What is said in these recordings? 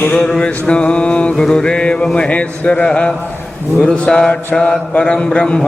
गुरुर्विष्णुः गुरुरेव महेश्वरः गुरुसाक्षात् పరం బ్రహ్మ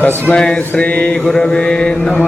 తస్మై శ్రీ గురవే నమ.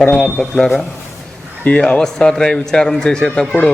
పరమాత్మలారా ఈ అవస్థాత్రయ విచారం చేసేటప్పుడు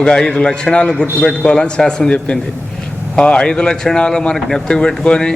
ఒక ఐదు లక్షణాలు గుర్తుపెట్టుకోవాలని శాస్త్రం చెప్పింది. ఆ ఐదు లక్షణాలు మనకు జ్ఞప్తికి పెట్టుకొని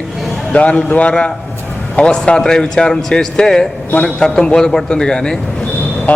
దాని ద్వారా అవస్థాత్రయ విచారం చేస్తే మనకు తత్వం బోధపడుతుంది కానీ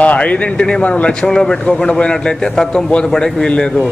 ఆ ఐదింటిని మనం లక్ష్యంలో పెట్టుకోకుండా పోయినట్లయితే తత్వం బోధపడేకి వీల్లేదు.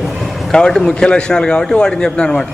కాబట్టి ముఖ్య లక్షణాలు కాబట్టి వాటిని చెప్పిన అనమాట.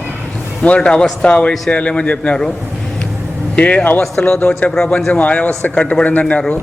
మొదట అవస్థ వైశాల్యం అని చెప్పినారు. ఏ అవస్థలో దోచే ప్రపంచం ఆ అవస్థ కట్టుబడిందన్నారు.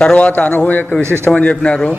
తర్వాత అనుభవం యొక్క విశిష్టం అని చెప్పినారు.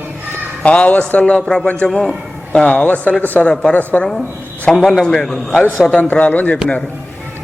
ఆ అవస్థల్లో ప్రపంచము అవస్థలకు స్వత పరస్పరము సంబంధం లేదు. అవి స్వతంత్రాలు అని చెప్పినారు.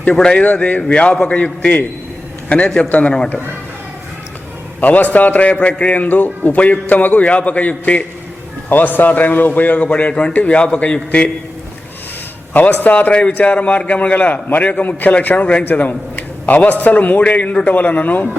ఇప్పుడు ఐదోది వ్యాపక యుక్తి అనేది చెప్తుందన్నమాట. అవస్థాత్రయ ప్రక్రియందు ఉపయుక్తమగు వ్యాపక యుక్తి. అవస్థాత్రయంలో ఉపయోగపడేటువంటి వ్యాపక యుక్తి. అవస్థాత్రయ విచార మార్గము గల మరి యొక్క ముఖ్య లక్షణం గ్రహించదాం అవస్థలు మూడే ఇండుట వలనను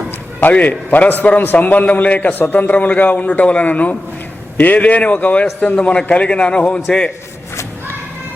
అవి పరస్పరం సంబంధం లేక స్వతంత్రములుగా ఉండుట వలనను ఏదేని ఒక వయస్సు మనకు కలిగిన అనుభవంచే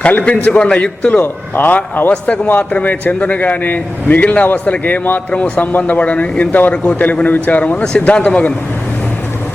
కల్పించుకున్న యుక్తులు ఆ అవస్థకు మాత్రమే చెందును కానీ మిగిలిన అవస్థలకు ఏమాత్రము సంబంధపడని ఇంతవరకు తెలిపిన విచారం వల్ల సిద్ధాంతమగను.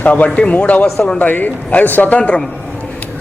కాబట్టి మూడు అవస్థలు ఉంటాయి అవి స్వతంత్రం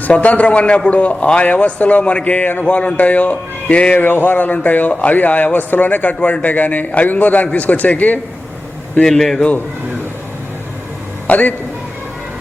స్వతంత్రం అన్నప్పుడు ఆ వ్యవస్థలో మనకి ఏ అనుభవాలు ఉంటాయో ఏ ఏ వ్యవహారాలు ఉంటాయో అవి ఆ వ్యవస్థలోనే కట్టుబడి ఉంటాయి కానీ అవి ఇంకో దానికి తీసుకొచ్చేకి వీల్లేదు. అది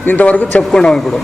ఇంతవరకు చెప్పుకున్నాం ఇప్పుడు.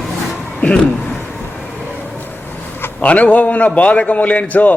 అనుభవమున బాధకము లేనిచో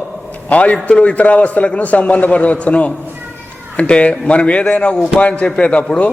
ఆ యుక్తులు ఇతరావస్థలకు సంబంధపడవచ్చును అంటే మనం ఏదైనా ఒక ఉపాయం చెప్పేటప్పుడు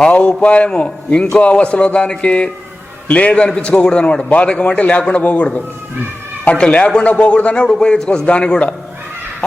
ఆ ఉపాయము ఇంకో అవస్థలో దానికి లేదు అనిపించుకోకూడదు అనమాట బాధకం అంటే లేకుండా పోకూడదు. అట్లా లేకుండా పోకూడదు అన్నప్పుడు ఉపయోగించుకోవచ్చు దాన్ని కూడా.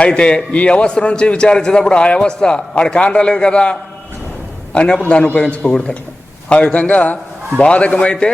అయితే ఈ అవస్థ నుంచి విచారించేటప్పుడు ఆ అవస్థ ఆడ కానరాలేదు కదా అన్నప్పుడు దాన్ని ఉపయోగించుకోకూడదు అట్లా. ఆ విధంగా బాధకమైతే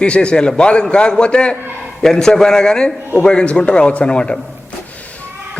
తీసేసేయాలి. బాధకం కాకపోతే ఎంతసేపు అయినా కానీ ఉపయోగించుకుంటూ రావచ్చు అనమాట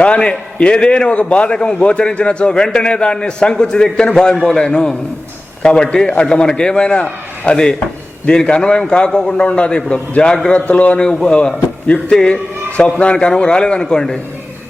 కానీ ఏదైనా ఒక బాధకం గోచరించినచో వెంటనే దాన్ని సంకుచిత భావింపలేను. కాబట్టి అట్లా మనకేమైనా అది దీనికి అన్వయం కాకోకుండా ఉండదు ఇప్పుడు. జాగ్రత్తలోని ఉప యుక్తి స్వప్నానికి అనుభవం రాలేదనుకోండి.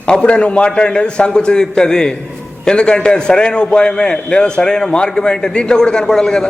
అప్పుడే నువ్వు మాట్లాడేది సంకుచ యుక్తి అది. ఎందుకంటే అది సరైన ఉపాయమే లేదా సరైన మార్గమే అంటే దీంట్లో కూడా కనపడాలి కదా.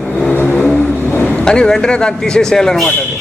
అని వెంటనే దాన్ని తీసేసేయాలన్నమాట అది.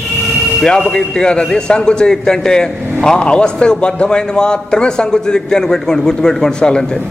వ్యాపక యుక్తి కాదు అది. సంకుచ యుక్తి అంటే ఆ అవస్థకు బద్ధమైంది మాత్రమే సంకుచ యుక్తి అని పెట్టుకోండి గుర్తుపెట్టుకోండి చాలంతే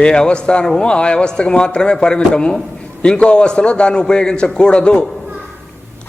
ఏ అవస్థ అనుభవం ఆ అవస్థకు మాత్రమే పరిమితము. ఇంకో అవస్థలో దాన్ని ఉపయోగించకూడదు.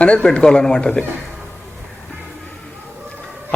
అనేది పెట్టుకోవాలన్నమాట అది.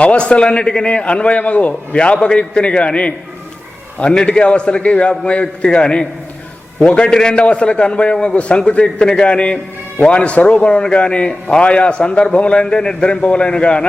అవస్థలన్నిటికీ అన్వయమగు వ్యాపక యుక్తిని కానీ అన్నిటికీ అవస్థలకి వ్యాపకమయ యుక్తి కానీ ఒకటి రెండు అవస్థలకు అన్వయమగు సంకుతి యుక్తిని కానీ వాని స్వరూపములను కానీ ఆయా సందర్భములందే నిర్ధరింపవలను గాన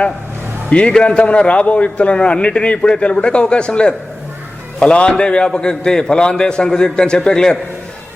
ఈ గ్రంథమున రాబో యుక్తులను అన్నిటినీ ఇప్పుడే తెలుపుటకు అవకాశం లేదు. ఫలాందే వ్యాపక యుక్తి ఫలాందే సంకుచ యుక్తి అని చెప్పేకి లేదు.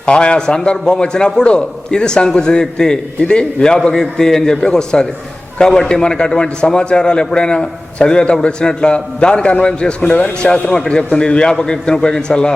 ఆయా సందర్భం వచ్చినప్పుడు ఇది సంకుచ యుక్తి ఇది వ్యాపక యుక్తి అని చెప్పి వస్తుంది. కాబట్టి మనకు అటువంటి సమాచారాలు ఎప్పుడైనా చదివేటప్పుడు వచ్చినట్ల దానికి అన్వయం చేసుకునేదానికి శాస్త్రం అక్కడ చెప్తుంది ఇది వ్యాపక యుక్తిని ఉపయోగించాలా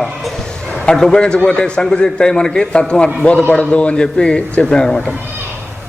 అట్లా ఉపయోగించకపోతే సంకుచిత అయి మనకి తత్వం బోధపడదు అని చెప్పి చెప్పినారు అనమాట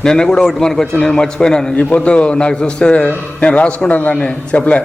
నిన్న కూడా ఒకటి మనకు వచ్చి నేను మర్చిపోయినాను. ఈ పొద్దు నాకు చూస్తే నేను రాసుకున్నాను దాన్ని చెప్పలే.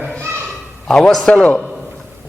అవస్థలో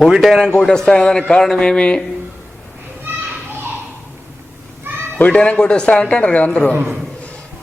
ఒకటైనాక ఒకటి వస్తాయనే దానికి కారణం ఏమి? ఒకటైనాక కొట్టేస్తానంటే వస్తాయంటారు కదా అందరూ.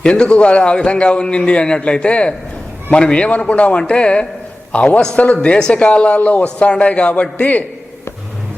ఎందుకు ఆ- విధంగా ఉండింది అన్నట్లయితే మనం ఏమనుకున్నామంటే అవస్థలు దేశకాలాల్లో వస్తాండాయి కాబట్టి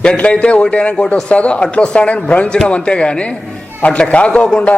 ఎట్లయితే ఒకటైనా ఒకటి వస్తుందో అట్లా వస్తాడని భ్రమించడం అంతేగాని అట్లా కాకోకుండా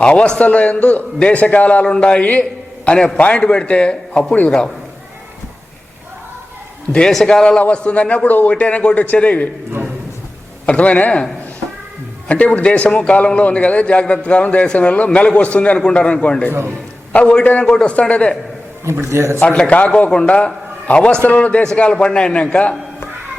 అవస్థలు ఎందు దేశకాలాలు ఉన్నాయి అనే పాయింట్ పెడితే అప్పుడు ఇవి రావు. దేశకాలాలు వస్తుంది అన్నప్పుడు ఒకటైనా ఒకటి వచ్చేది ఇవి. అర్థమైనా అంటే ఇప్పుడు దేశము కాలంలో ఉంది కదా జాగ్రత్త కాలం దేశంలో మెలకు వస్తుంది అనుకుంటారు అనుకోండి అది ఒకటైనా ఒకటి ఇప్పుడు దేహ అట్లా కాకోకుండా అవస్థలలో దేశకాలు పడినాయన్నాక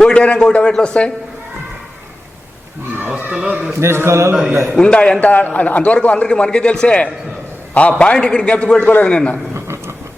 ఒకటైనా ఒకటి అవి ఎట్లా వస్తాయి. ఉండా ఎంత అంతవరకు అందరికీ మనకి తెలిసే. ఆ పాయింట్ ఇక్కడ జ్ఞప్తి పెట్టుకోలేదు నిన్న.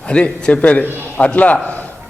అది చెప్పేది. అట్లా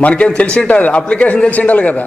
మనకేం తెలిసి ఉంటుంది. అప్లికేషన్ తెలిసి ఉండాలి కదా.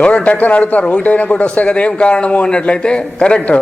ఎవరో టక్కని అడుగుతారు ఒకటైనా ఒకటి వస్తాయి కదా ఏం కారణము అన్నట్లయితే కరెక్ట్.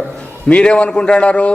మీరేమనుకుంటున్నారు?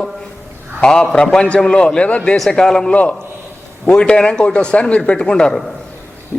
ఆ ప్రపంచంలో లేదా దేశకాలంలో ఒకటైనాక ఒకటి వస్తాయని మీరు పెట్టుకుంటారు.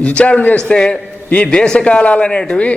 విచారం చేస్తే ఈ దేశకాలాలు అనేటివి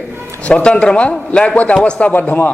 స్వతంత్రమా లేకపోతే అవస్థాబద్ధమా?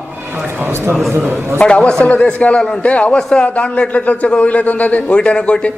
వాడు అవస్థలో దేశకాలాలు ఉంటే అవస్థ దాంట్లో ఎట్లా వచ్చే వీలైతుంది అది? ఒకటైనా ఒకటి.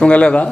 తుంగలేదా?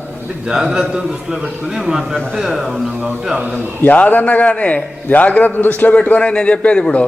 అంటే జాగ్రత్తను దృష్టిలో పెట్టుకుని నేను చెప్పేది ఇప్పుడు.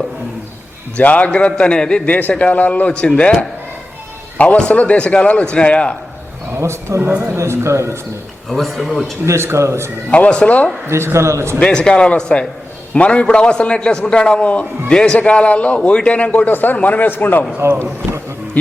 జాగ్రత్త అనేది దేశకాలాల్లో వచ్చిందే అవస్థలో దేశకాలాలు వచ్చినాయా? అవస్థలో దేశకాలాలు వస్తాయి. మనం ఇప్పుడు అవస్థలను ఎట్లా వేసుకుంటున్నాము దేశకాలాల్లో ఒకటైనా ఇంకోటి వస్తాయని మనం వేసుకుంటాము.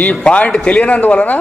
ఈ పాయింట్ తెలియనందువలన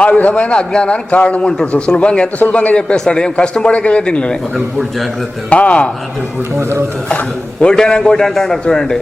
ఆ విధమైన అజ్ఞానానికి కారణం ఉంటుంటారు సులభంగా ఎంత సులభంగా చెప్పేస్తాడు? ఏం కష్టం పడేకలేదు దీనిలో. ఒకటైనా ఇంకోటి అంటున్నారు చూడండి.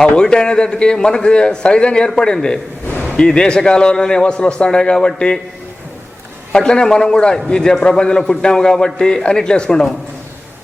ఆ ఒకటి అనేదానికి మనకు సహజంగా ఏర్పడింది. ఈ దేశకాలంలోనే వస్తువులు వస్తున్నాయి కాబట్టి అట్లనే మనం కూడా ఈ ప్రపంచంలో పుట్టినాము కాబట్టి అని ఇట్లా వేసుకుంటాం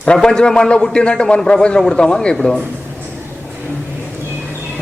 ప్రపంచమే మనలో పుట్టిందంటే మనం ప్రపంచంలో పుడతామా ఇప్పుడు?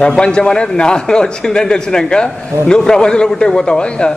ప్రపంచం అనేది నాలో వచ్చిందని తెలిసినాక నువ్వు ప్రపంచంలో పుట్టకపోతావా ఇంకా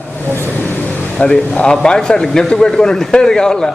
అది ఆ పాయింట్స్ అట్లా జ్ఞప్తి పెట్టుకొని ఉంటే అది కావాలా.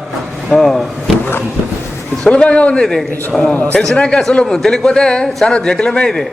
సులభంగా ఉంది ఇది. తెలిసినాక సులభం. తెలియకపోతే చాలా జటిలమే ఇది.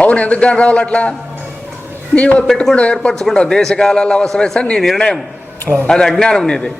అవును ఎందుకు కానీ రావాలి అట్లా? నీవు పెట్టుకుంటావు ఏర్పరచుకుంటావు. దేశకాలాలు అవసరమైతే నీ నిర్ణయం. అది అజ్ఞానం నీది.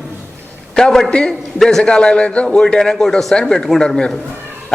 కాబట్టి దేశకాలాలు అయితే ఒకటైనా ఒకటి వస్తాయని పెట్టుకుంటారు మీరు.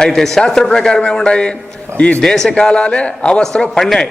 అయితే శాస్త్ర ప్రకారం ఏముండాయి? ఈ దేశకాలాలే అవస్థలో పడినాయి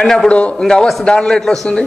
అన్నప్పుడు ఇంకా అవస్థ దానిలో ఎట్లా వస్తుంది?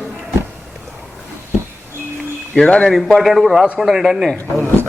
ఇక్కడ నేను ఇంపార్టెంట్ కూడా రాసుకుంటాను ఇడన్నీ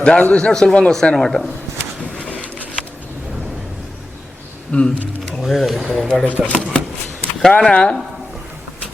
దాన్ని చూసినప్పుడు సులభంగా వస్తాయన్నమాట. కాన?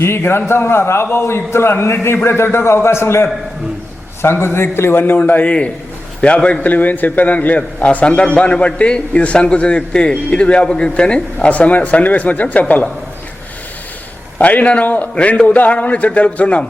ఈ గ్రంథంలో రాబో యుక్తులు అన్నింటినీ ఇప్పుడే తెలియడానికి అవకాశం లేదు. సంకుచిత యుక్తులు ఇవన్నీ ఉన్నాయి వ్యాపకక్తులు ఇవి అని చెప్పేదానికి లేదు. ఆ సందర్భాన్ని బట్టి ఇది సంకుచిత యుక్తి ఇది వ్యాపకయుక్తి అని ఆ సమయ సన్నివేశం వచ్చినప్పుడు చెప్పాల. అయినను రెండు ఉదాహరణలు ఇక్కడ తెలుపుతున్నాం.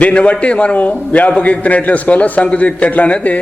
దీన్ని బట్టి మనము వ్యాపకయుక్తిని ఎట్లా వేసుకోవాలో సంకుచిత ఎట్లా అనేది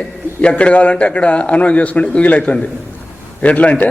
ఎక్కడ కావాలంటే అక్కడ అన్వయం చేసుకుని వీలవుతుంది ఎట్లా అంటే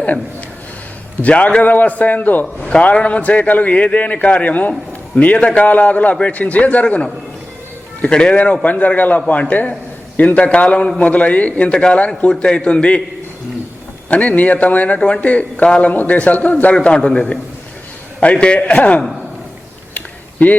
జాగ్రత్త అవస్థ ఎందు కారణము చేయగలుగు ఏదేని కార్యము నియత కాలాదులు అపేక్షించే జరుగును. ఇక్కడ ఏదైనా పని జరగాలప్ప అంటే ఇంతకాలం మొదలయ్యి ఇంతకాలానికి పూర్తి అవుతుంది అని నియతమైనటువంటి కాలము దేశాలతో జరుగుతూ ఉంటుంది ఇది. అయితే ఈ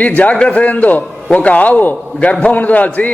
ఈ జాగ్రత్త ఏందో ఒక ఆవు గర్భమును దాల్చి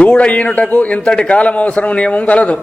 దూడ ఈనుటకు ఇంతటి కాలం అవసరం నియమం కలదు.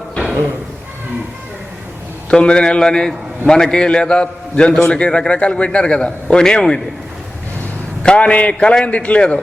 తొమ్మిది నెలలని మనకి లేదా జంతువులకి రకరకాలు పెట్టినారు కదా. ఓ నియమం ఇది. కానీ కలయింది ఇట్లేదు.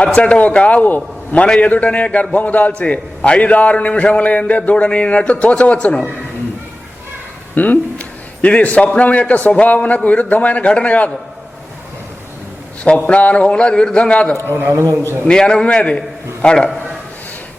అచ్చట ఒక ఆవు మన ఎదుటనే గర్భము దాల్చి ఐదారు నిమిషములైందే దూడనీనట్లు తోచవచ్చును? ఇది స్వప్నం యొక్క స్వభావనకు విరుద్ధమైన ఘటన కాదు. స్వప్నానుభవంలో అది విరుద్ధం కాదు. నీ అనుభవమే అది. ఆడ.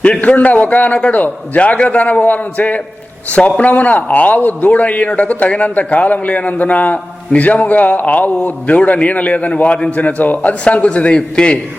ఇట్లుండ ఒకనొకడు జాగ్రత్త అనుభవం చే స్వప్నమున ఆవు దూడ ఈనుటకు తగినంత కాలం లేనందున నిజముగా ఆవు దూడ నీనలేదని వాదించినచో అది సంకుచిత యుక్తి.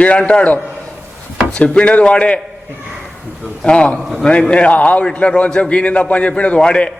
వీడంటాడు చెప్పిండేది వాడే. ఆవు ఇట్లా రోజుసేపు గీనింది తప్ప అని చెప్పిండేది వాడే.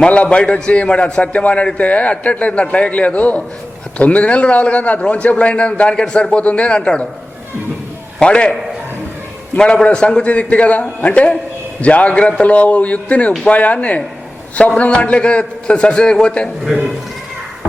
మళ్ళీ బయట వచ్చి మరి అది సత్యమా అని అడిగితే అట్టట్లేదు అట్లా లేదు తొమ్మిది నెలలు రావాలి కదా అది రోజుసేపులు అయిన దానికట్టు సరిపోతుంది అని అంటాడు. వాడే. మరి అప్పుడు సంకుచి దిక్తి కదా. అంటే జాగ్రత్తలో యుక్తిని ఉపాయాన్ని స్వప్నం దాంట్లోకి సరిచేయకపోతే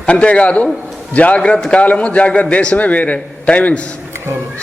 అంతేకాదు జాగ్రత్త కాలము జాగ్రత్త దేశమే వేరే. టైమింగ్స్.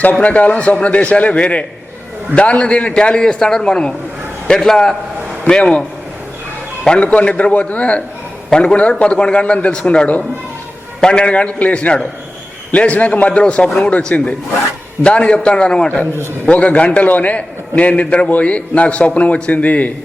స్వప్న కాలం స్వప్న దేశాలే వేరే. దాన్ని దీన్ని ట్యాలీ చేస్తాడారు మనము. ఎట్లా? మేము పండుకొని నిద్రపోతే పండుకునేవాడు పదకొండు గంటలని తెలుసుకున్నాడు. పన్నెండు గంటలకు లేచినాడు. లేచినాక మధ్యలో ఒక స్వప్నం కూడా వచ్చింది. దాన్ని చెప్తాడు అనమాట ఒక గంటలోనే నేను నిద్రపోయి నాకు స్వప్నం వచ్చింది.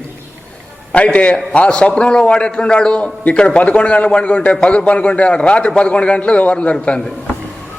అయితే ఆ స్వప్నంలో వాడు ఎట్లున్నాడు? ఇక్కడ పదకొండు గంటలు పండుకుంటే పగలు పండుకుంటే రాత్రి పదకొండు గంటలు వ్యవహారం జరుగుతుంది.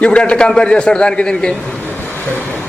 ఇప్పుడు ఎట్లా కంపేర్ చేస్తాడు దానికి దీనికి?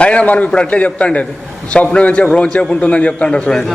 అయినా మనం ఇప్పుడు అట్లే చెప్తాండి అది. స్వప్నం నుంచి రోం చేపు ఉంటుందని చెప్తాండ చూడండి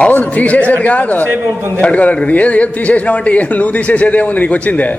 అవును తీసేసేది కాదు. సేపు ఉంటుంది. అటు కాదు అటు కాదు. ఏం ఏం తీసేసినావంటే ఏం నువ్వు తీసేసేది ఏముంది నీకు వచ్చిందే?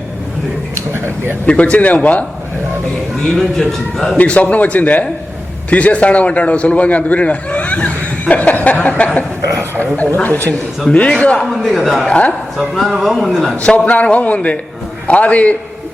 నీకు వచ్చిందేమప్పా నీకు స్వప్నం వచ్చిందే? తీసేస్తాడమంటాడు సులభంగా అంత బిరిన నీకు- స్వప్నానుభవం ఉంది అది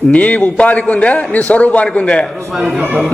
నీ ఉపాధికి ఉందే నీ స్వరూపానికి ఉందే.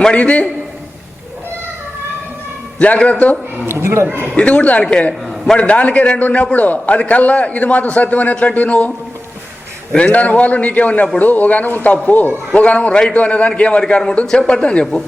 మరి ఇది? జాగ్రత్త. ఇది కూడా దానికే. మరి దానికే రెండు ఉన్నప్పుడు అది కల్లా ఇది మాత్రం సత్యం అని ఎట్లాంటివి నువ్వు? రెండు అనుభవాలు నీకే ఉన్నప్పుడు ఒక అనుభవం తప్పు ఒక అనుభవం రైట్ అనే దానికి ఏం అధికారం ఉంటుంది? చెప్పట్టు అని చెప్పు.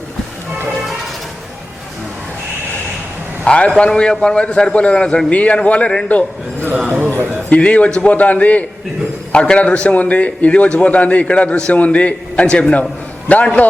ఆ పను ఏ పను అయితే సరిపోలేదన్న సార్. నీ అనుభవాలే రెండు. ఇది వచ్చిపోతుంది అక్కడ దృశ్యం ఉంది ఇది వచ్చిపోతుంది ఇక్కడ దృశ్యం ఉంది అని చెప్పినావు. దాంట్లో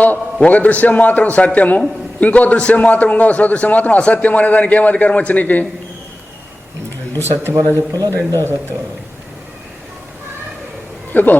ఒక దృశ్యం మాత్రం సత్యము ఇంకో దృశ్యం మాత్రం ఇంకో దృశ్యం మాత్రం అసత్యం అనే దానికి ఏం అధికారం వచ్చి నీకు? రెండు సత్యమని చెప్పాలా రెండు అసత్యం? చెప్పు.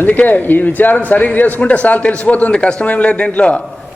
అందుకే ఈ విచారం సరిగ్గా చేసుకుంటే చాలు తెలిసిపోతుంది. కష్టమేం లేదు దీంట్లో.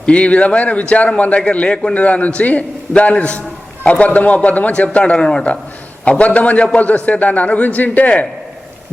ఈ విధమైన విచారం మన దగ్గర లేకుండా దాని నుంచి దాన్ని అబద్ధము అబద్ధము అని చెప్తాడారు అనమాట అబద్ధం అని చెప్పాల్సి వస్తే దాన్ని అనుభవించింటే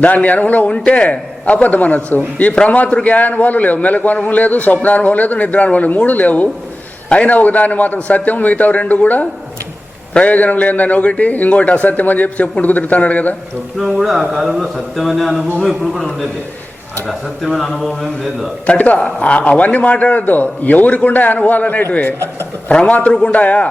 దాన్ని అనుభవంలో ఉంటే అబద్ధం అనొచ్చు. ఈ ప్రమాతృకి ఏ అనుభవాలు లేవు. మెలకు అనుభవం లేదు స్వప్నానుభవం లేదు నిద్రానుభవం లేదు మూడు లేవు. అయినా ఒక దాన్ని మాత్రం సత్యం మిగతా రెండు కూడా ప్రయోజనం లేదని ఒకటి ఇంకోటి అసత్యం అని చెప్పి చెప్పుకుంటూ కుదురుతున్నాడు కదా. స్వప్నం కూడా ఆ కాలంలో సత్యమనే అనుభవం ఇప్పుడు కూడా ఉండేది. అది అసత్యమైన అనుభవం ఏం లేదు. తట్టుగా అవన్నీ మాట్లాడద్దు. ఎవరికి ఉండే అనుభవాలు అనేటివి? ప్రమాతృకు ఉండాయా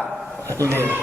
లేదు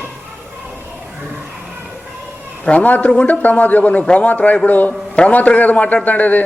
ప్రమాతృకు ఉంటే ప్రమాత చెప్పు. నువ్వు ప్రమాత్ర ఇప్పుడు. ప్రమాత్ర కదా మాట్లాడుతాడేది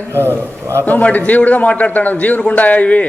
నువ్వు మట్టి జీవుడిగా మాట్లాడుతాడు. జీవునికి ఉండాయా ఇవి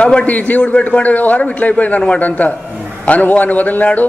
కాబట్టి ఈ జీవుడు పెట్టుకునే వ్యవహారం ఇట్లా అయిపోయింది అనమాట అంతా అనుభవాన్ని వదిలినాడు.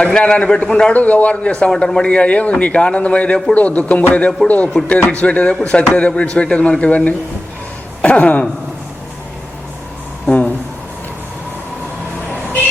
అజ్ఞానాన్ని పెట్టుకున్నాడు వ్యవహారం చేస్తామంటారు. మరి ఏమి ఏం? నీకు ఆనందం అయ్యేది ఎప్పుడు? దుఃఖం పోయేది ఎప్పుడు? పుట్టేది ఇడిచిపెట్టేది ఎప్పుడు? సచ్చేది ఎప్పుడు ఇడిచిపెట్టేది మనకి ఇవన్నీ? ఉం.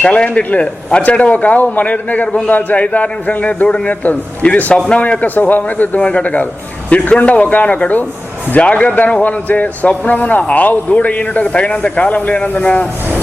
కళ ఏంది ఇట్లే? అచ్చట ఒక ఆవు మన ఎదురునే గర్భం దాల్చి ఐదారు నిమిషాలనే దూడనేస్తుంది ఇది స్వప్నం యొక్క స్వభావానికి యుద్ధమైన కట్ట కాదు. ఇట్లుండ ఒకనొకడు జాగ్రత్త అనుభవం చే స్వప్నమున ఆవు దూడ ఈనుటకు తగినంత కాలం లేనందున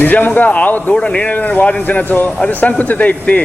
నిజముగా ఆవు దూడ నేనని వాదించినచో అది సంకుచిత యుక్తి.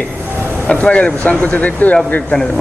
అర్థమే కదా ఇప్పుడు సంకుచిత యుక్తి వ్యాపకయుక్తి అనేది.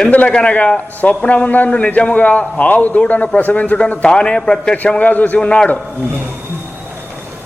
ఎందులకనగా స్వప్నమునందు నిజముగా ఆవు దూడను ప్రసవించుటను తానే ప్రత్యక్షముగా చూసి ఉన్నాడు.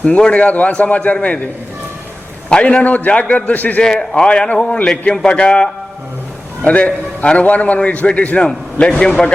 ఇంకోటి కాదు వాన్ సమాచారమే ఇది. అయినను జాగ్రత్త దృష్టిచే ఆ అనుభవం లెక్కింపక. అదే అనుభవాన్ని మనం ఇచ్చిపెట్టించినాం లెక్కింపక.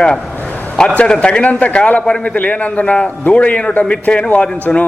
అచ్చట తగినంత కాల పరిమితి లేనందున దూడ ఈనుట అని వాదించును.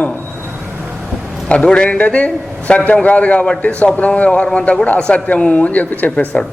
ఆ దూడ ఏంటది? సత్యం కాదు కాబట్టి స్వప్నం వ్యవహారం అంతా కూడా అసత్యము అని చెప్పి చెప్పేస్తాడు.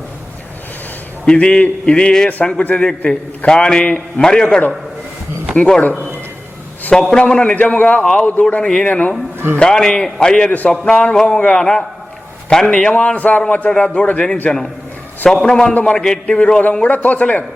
ఇది ఇది ఏ సంకుచ వ్యక్తి? కానీ మరి ఒకడు ఇంకోడు. స్వప్నమున నిజముగా ఆవు దూడను ఈనెను కానీ అయ్యేది స్వప్నానుభవముగాన తన నియమానుసారం వచ్చట దూడ జనించను. స్వప్నమందు మనకి ఎట్టి విరోధం కూడా తోచలేదు.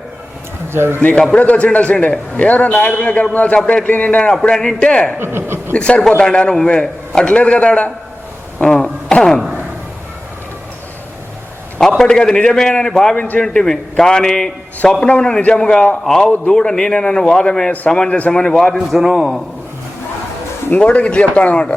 నీకు అప్పుడే తోచిండాల్సిండే ఎవరో నాయుడు గర్భం దాల్చి అప్పుడే ఎట్లా నిండే అప్పుడే అని నింటే నీకు సరిపోతాండే నువ్వే. అట్లేదు కదా ఆడ? ఆ. అప్పటికి అది నిజమేనని భావించి ఉంటిమి. కానీ స్వప్నమున నిజముగా ఆవు దూడ నేనేనని వాదమే సమంజసమని వాదించును. ఇంకోటి ఇట్లా చెప్తాడు అనమాట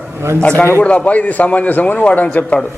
అట్లా అనకూడదు తప్ప ఇది సమంజసము అని వాడని చెప్తాడు.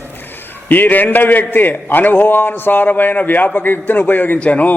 ఈ రెండవ వ్యక్తి అనుభవానుసారమైన వ్యాపక యుక్తిని ఉపయోగించాను.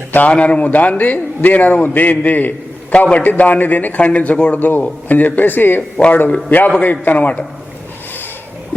దాననుము దాంది దీనరము దీంది. కాబట్టి దాన్ని దీన్ని ఖండించకూడదు అని చెప్పేసి వాడు వ్యాపకయుక్త అనమాట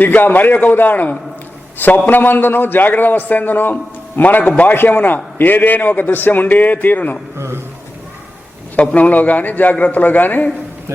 ఇక మరి ఒక ఉదాహరణ స్వప్నమందును జాగ్రత్త అవస్థ మనకు బాహ్యమున ఏదైనా ఒక దృశ్యం ఉండే తీరును. స్వప్నంలో కానీ జాగ్రత్తలో కానీ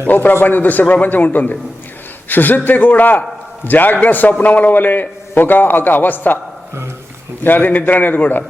ఓ ప్రపంచం దృశ్య ప్రపంచం ఉంటుంది. సుశుద్ధి కూడా జాగ్రత్త స్వప్నముల వలె ఒక ఒక అవస్థ. అది నిద్ర అనేది కూడా.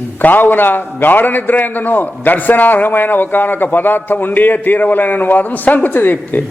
కావున గాఢ నిద్ర ఎందును దర్శనార్హమైన ఒకనొక పదార్థం ఉండే తీరవలైన వాదం సంకుచిత యుక్తి.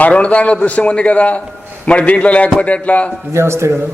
ఆ రెండు దానిలో దృశ్యం ఉంది కదా. మరి దీంట్లో లేకపోతే ఎట్లా? కదా.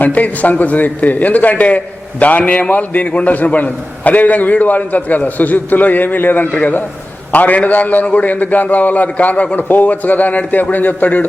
అంటే ఇది సంకుచిత యుక్తి. ఎందుకంటే దాని నియమాలు దీనికి ఉండాల్సిన పని. అదేవిధంగా వీడు వాదించవచ్చు కదా. సుశుక్తిలో ఏమీ లేదంటారు కదా. ఆ రెండు దానిలోనూ కూడా ఎందుకు కాని రావాలో అది కాని రాకుండా పోవచ్చు కదా అని అడిగితే ఎప్పుడేం చెప్తాడు వీడు?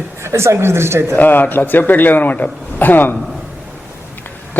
అది సంకుచిత దృష్టి అయితే. అట్లా చెప్పేకి లేదనమాట.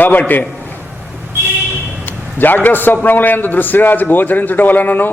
కాబట్టి జాగ్రత్త స్వప్నముల ఎందు దృష్టిరాచి గోచరించుట వలనను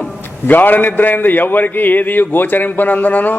గాఢ నిద్ర ఎందు ఎవ్వరికి ఏది గోచరింపనందునను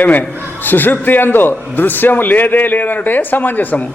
ఏమే? సుషుప్తి ఎందు దృశ్యము లేదే లేదనుటే సమంజసము.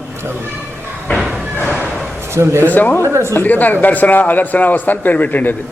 దృశ్యము? అందుకే దానికి దర్శన అదర్శనావస్థ అని పేరు పెట్టండి అది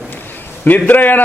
నిద్రయన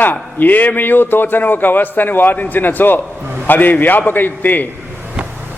ఏమియూ తోచని ఒక అవస్థని వాదించినచో అది వ్యాపక యుక్తి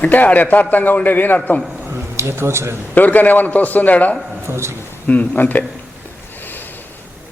అంటే ఆడ యథార్థంగా ఉండేది అని అర్థం. ఎవరికైనా ఏమైనా తోస్తుంది ఆడ తోచలేదు. ఉమ్, అంతే.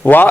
వా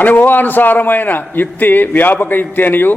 అనుభవానుసారమైన యుక్తి వ్యాపక యుక్తి అనియు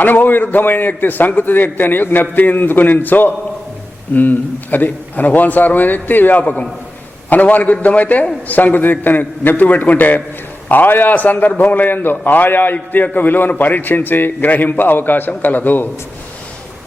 అనుభవ విరుద్ధమైన యుక్తి సంకుచిత యుక్తి అనియు జ్ఞప్తి ఎందుకునించో అది అనుభవానుసారమైన యుక్తి వ్యాపకం. అనుభవానికి విరుద్ధమైతే సంకుచిత యుక్తి అని జ్ఞప్తి పెట్టుకుంటే ఆయా సందర్భముల యందు ఆయా యుక్తి యొక్క విలువను పరీక్షించి గ్రహింప అవకాశం కలదు.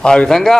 ఆ విధంగా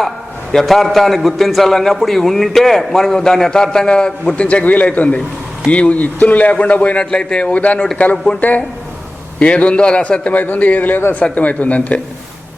యథార్థాన్ని గుర్తించాలన్నప్పుడు ఇవి ఉంటే మనం దాన్ని యథార్థంగా గుర్తించక వీలవుతుంది ఈ యుక్తులు లేకుండా పోయినట్లయితే ఒకదాన్ని ఒకటి కలుపుకుంటే ఏది ఉందో అది అసత్యమవుతుంది ఏది లేదో అది సత్యమవుతుంది అంతే.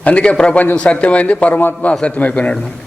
అందుకే ప్రపంచం సత్యమైంది పరమాత్మ అసత్యమైపోయినాడు మనకి.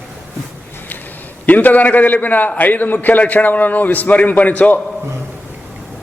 ఇంత కనుక తెలిపిన ఐదు ముఖ్య లక్షణములను విస్మరింపనిచో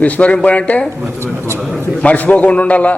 విస్మరింపనంటే అంటే మర్చిపోకుండా ఉండాలా?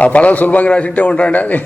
ఆ పదాలు సులభంగా రాసింటే ఉంటాండి అది.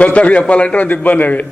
కొత్తగా చెప్పాలంటే ఇబ్బంది అవి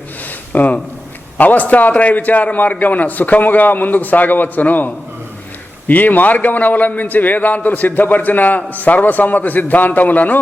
అవస్థాత్రయ విచార మార్గమున సుఖముగా ముందుకు సాగవచ్చును. ఈ మార్గమును అవలంబించి వేదాంతులు సిద్ధపరిచిన సర్వసమ్మత సిద్ధాంతములను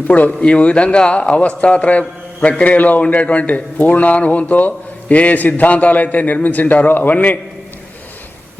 ఇప్పుడు ఈ విధంగా అవస్థాత్రయ ప్రక్రియలో ఉండేటువంటి పూర్ణానుభవంతో ఏ సిద్ధాంతాలు అయితే నిర్మించింటారో అవన్నీ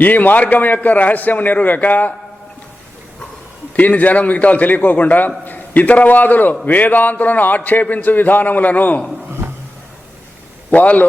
ఈ మార్గం యొక్క రహస్యం నెరుగక దీని జనం మిగతా తెలియకోకుండా ఇతరవాదులు వేదాంతులను ఆక్షేపించు విధానములను వాళ్ళు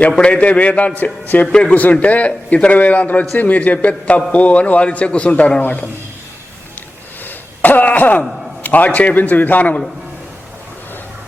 ఎప్పుడైతే వేదాంత చెప్పే కూర్చుంటే ఇతర వేదాంతులు వచ్చి మీరు చెప్పే తప్పు అని వాదించే కూర్చుంటారు అనమాట ఆక్షేపించు విధానములు.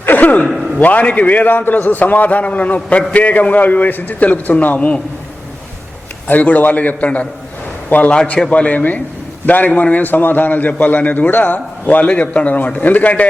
వానికి వేదాంతులకు సమాధానములను ప్రత్యేకంగా వివేచించి తెలుపుతున్నాము. అవి కూడా వాళ్ళే చెప్తుంటారు. వాళ్ళ ఆక్షేపాలు ఏమి? దానికి మనం ఏం సమాధానాలు చెప్పాలనేది కూడా వాళ్ళే చెప్తాడు అనమాట ఎందుకంటే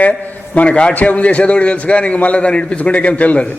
మనకు ఆక్షేపం చేసేది కూడా తెలుసు కానీ ఇంక మళ్ళీ దాన్ని ఇడిపించుకుంటే ఏం తెలియదు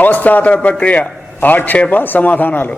అవస్థాతర ప్రక్రియ ఆక్షేప సమాధానాలు.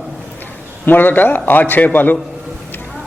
మొదట ఆక్షేపాలు.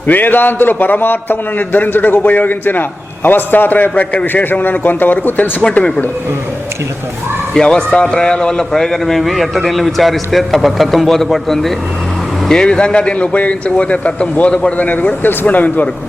వేదాంతులు పరమార్థమును నిర్ధరించుటకు ఉపయోగించిన అవస్థాత్రయ ప్రక్రియ విశేషములను కొంతవరకు తెలుసుకుంటాం ఇప్పుడు. ఈ అవస్థాత్రయాల వల్ల ప్రయోజనం ఏమి ఎట్ట దీన్ని విచారిస్తే తప్ప తత్వం బోధపడుతుంది. ఏ విధంగా దీన్ని ఉపయోగించకపోతే తత్వం బోధపడదు అనేది కూడా తెలుసుకున్నాం ఇంతవరకు.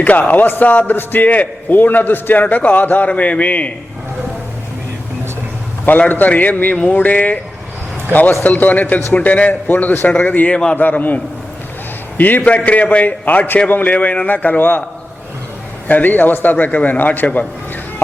ఇక అవస్థా దృష్టియే పూర్ణ దృష్టి అనుటకు ఆధారమేమి? వాళ్ళు అడుగుతారు ఏం మీ మూడే అవస్థలతోనే తెలుసుకుంటేనే పూర్ణ దృష్టి అంటారు కదా ఏం ఆధారము? ఈ ప్రక్రియపై ఆక్షేపములు ఏవైనా కలవా? అది అవస్థా ప్రక్రియమైన ఆక్షేపాలు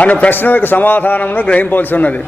అను ప్రశ్నలకు సమాధానమును గ్రహింపవలసి ఉన్నది.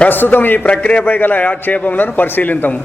ప్రస్తుతం ఈ ప్రక్రియపై గల ఆక్షేపములను పరిశీలించము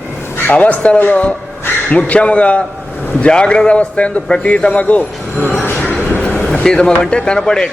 అవస్థలలో ముఖ్యముగా జాగ్రత్త అవస్థ ఎందు ప్రతీతమగు ప్రతీతమగు అంటే కనపడే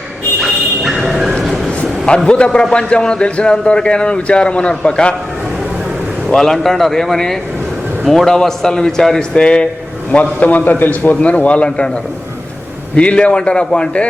అద్భుత ప్రపంచమును తెలిసినంతవరకైనా విచారమునర్పక వాళ్ళు అంటున్నారు ఏమని? మూడవస్థలను విచారిస్తే మొత్తం అంతా తెలిసిపోతుందని వాళ్ళు అంటున్నారు వీళ్ళు ఏమంటారప్ప అంటే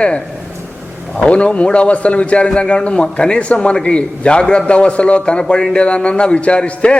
అవును మూడు విచారించాం కాబట్టి కనీసం మనకి జాగ్రత్త అవస్థలో కనపడిండేదానన్నా విచారిస్తే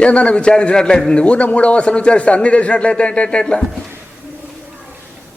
ఏందన్నా విచారించినట్లయితుంది? ఊరిన మూడు అవస్థలు విచారిస్తే అన్ని తెలిసినట్లయితే అంటే ఎట్లా- ఎట్లా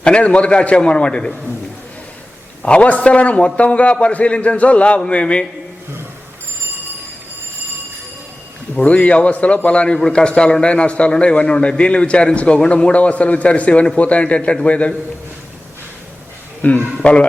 అనేది మొదటి ఆక్షేపం అనమాట ఇది. అవస్థలను మొత్తముగా పరిశీలించడంతో లాభమేమి? ఇప్పుడు ఈ అవస్థలో పలాని ఇప్పుడు కష్టాలు ఉన్నాయి నష్టాలు ఉన్నాయి ఇవన్నీ ఉన్నాయి. దీన్ని విచారించుకోకుండా మూడు అవస్థలు విచారిస్తే ఇవన్నీ పోతాయంటే ఎట్లట్టు పోయేది అవి? వాళ్ళ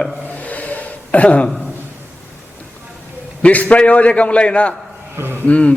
నిష్ప్రయోజకములైన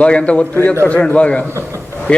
బాగా ఎంత ఒత్తిడి చెప్తాడు బాగా.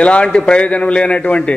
ఎలాంటి ప్రయోజనం లేనటువంటి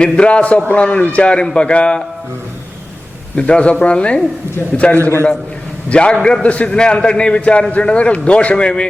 నిద్రా స్వప్నాలను విచారింపక నిద్రా స్వప్నాలని విచారించకుండా జాగ్రత్త స్థితిని అంతటినీ విచారించడం దోషమేమి?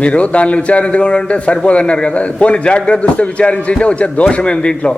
మీరు దాన్ని విచారించకుండా ఉంటే సరిపోదన్నారు కదా. పోనీ జాగ్రత్త దృష్టి విచారించింటే వచ్చే దోషమేమి దీంట్లో?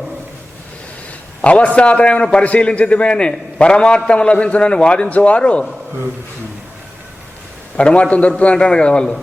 అవస్థాత్రయమును పరిశీలించడమేని పరమార్థం లభించునని వాదించువారు. పరమార్థం దొరుకుతుంది అంటారు కదా వాళ్ళు.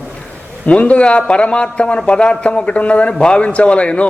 ముందుగా పరమార్థం అని పదార్థం ఒకటి ఉన్నదని భావించవలయను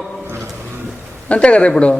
అంతే కదా ఇప్పుడు.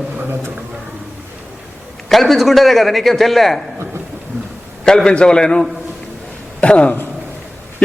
కల్పించుకుంటేదే కదా నీకేం తెల్లే కల్పించవలేను.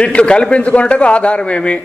ఇట్లు కల్పించుకున్నటకు ఆధారం ఏమి?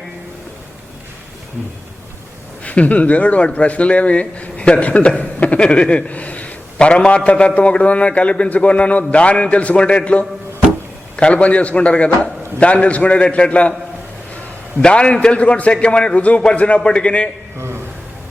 దేవుడు వాడి ప్రశ్నలు ఏమి? ఎట్లుంటాయి? పరమార్థ తత్వం ఒకటి ఉన్న కల్పించుకున్నాను దానిని తెలుసుకుంటే ఎట్లు? కల్పన చేసుకుంటారు కదా దాన్ని తెలుసుకునేది ఎట్లెట్లా దానిని తెలుసుకుంటే శక్యమని రుజువుపరిచినప్పటికీ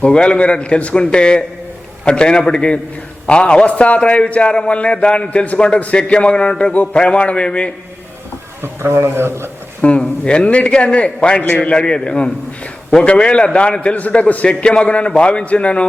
ఒకవేళ మీరు అట్లా తెలుసుకుంటే అట్లయినప్పటికీ ఆ అవస్థాత్రయ విచారం వల్లనే దాన్ని తెలుసుకుంటకు శక్యమగినట్టుకు ప్రమాణం ఏమి ప్రమాణం. ఎన్నిటికీ అన్ని పాయింట్లు వీళ్ళు అడిగేది. ఒకవేళ దాన్ని తెలుసుటకు శక్యమగునని భావించినను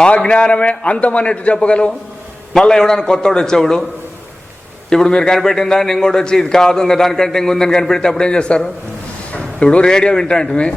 ఆ జ్ఞానమే అంతమని ఎట్టు చెప్పగలవు? మళ్ళీ ఎవడన్నా కొత్తోడు వచ్చేవాడు? ఇప్పుడు మీరు కనిపెట్టిందా నేను కూడా వచ్చి ఇది కాదు ఇంకా దానికంటే ఇంకొందని కనిపెడితే అప్పుడు ఏం చేస్తారు? ఇప్పుడు రేడియో వింటాంటిమి.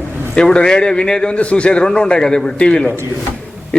ఇప్పుడు రేడియో వినేది ఉంది చూసేది రెండు ఉంటాయి కదా ఇప్పుడు టీవీలో.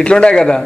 ఇట్లుంటాయి కదా.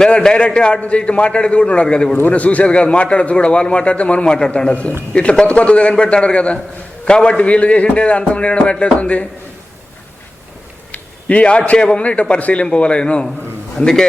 లేదా డైరెక్ట్గా ఆటి నుంచి ఇటు మాట్లాడేది కూడా ఉండదు కదా ఇప్పుడు. ఊరిని చూసేది కాదు మాట్లాడచ్చు కూడా. వాళ్ళు మాట్లాడితే మనం మాట్లాడుతుండొచ్చు ఇట్లా కొత్త కొత్తగా కనిపెడతాడు కదా. కాబట్టి వీళ్ళు చేసిండేది అంతం నిర్ణయం ఎట్లయితుంది ఈ ఆక్షేపంను ఇట్లా పరిశీలింపవలేను. అందుకే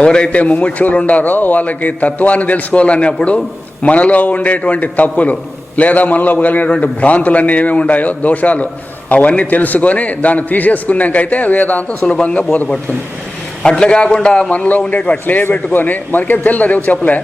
ఎవరైతే ముముక్షులు ఉండారో వాళ్ళకి తత్వాన్ని తెలుసుకోవాలన్నప్పుడు మనలో ఉండేటువంటి తప్పులు లేదా మనలో కలిగినటువంటి భ్రాంతులన్నీ ఏమేమి ఉన్నాయో దోషాలు అవన్నీ తెలుసుకొని దాన్ని తీసేసుకున్నాకైతే వేదాంతం సులభంగా బోధపడుతుంది. అట్లా కాకుండా మనలో ఉండేటి అట్లే పెట్టుకొని మనకేం తెలియదు ఎవరు చెప్పలే.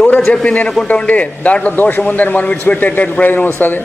ఎవరో చెప్పింది అనుకుంటా ఉండి దాంట్లో దోషం ఉందని మనం విడిచిపెట్టేటట్లు ప్రయోజనం వస్తుంది?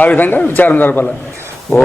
ఆ విధంగా విచారం జరపాల. ఓ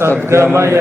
సద్గమయ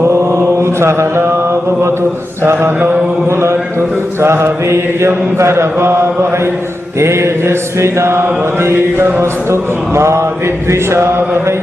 ॐ सहना भवतु सहनौ भुनक्तु सह वीर्यं करवावहै तेजस्विनावधीतमस्तु मा विद्विषावहै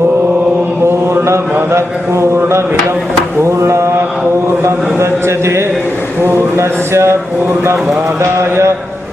ॐ पूर्णमदः पूर्णमिदं पूर्णात् पूर्णमुदच्यते पूर्णस्य पूर्णमादाय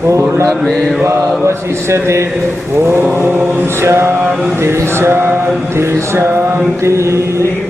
पूर्णमेवावशिष्यते ॐ शान्ति शान्ति शान्तिः